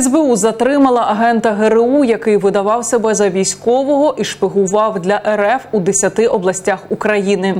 СБУ затримала агента ГРУ, який видавав себе за військового і шпигував для РФ у 10 областях України.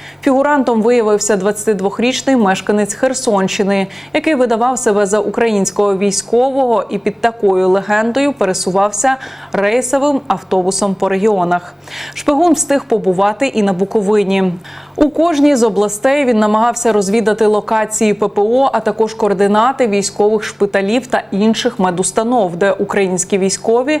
Фігурантом виявився 22-річний мешканець Херсонщини, який видавав себе за українського військового і під такою легендою пересувався рейсовим автобусом по регіонах. Шпигун встиг побувати і на Буковині. У кожній з областей він намагався розвідати локації ППО, а також координати військових шпиталів та інших медустанов, де українські військові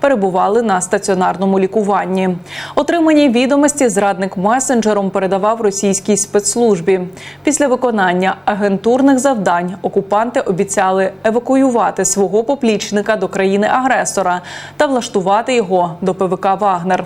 перебували на стаціонарному лікуванні. Отримані відомості зрадник месенджером передавав російській спецслужбі. Після виконання агентурних завдань окупанти обіцяли евакуювати свого поплічника до країни-агресора та влаштувати його до ПВК Вагнер.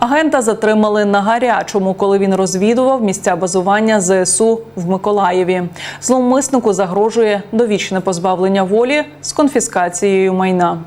Агента затримали на гарячому, коли він розвідував місця базування ЗСУ в Миколаєві. Зловмиснику загрожує довічне позбавлення волі з конфіскацією майна.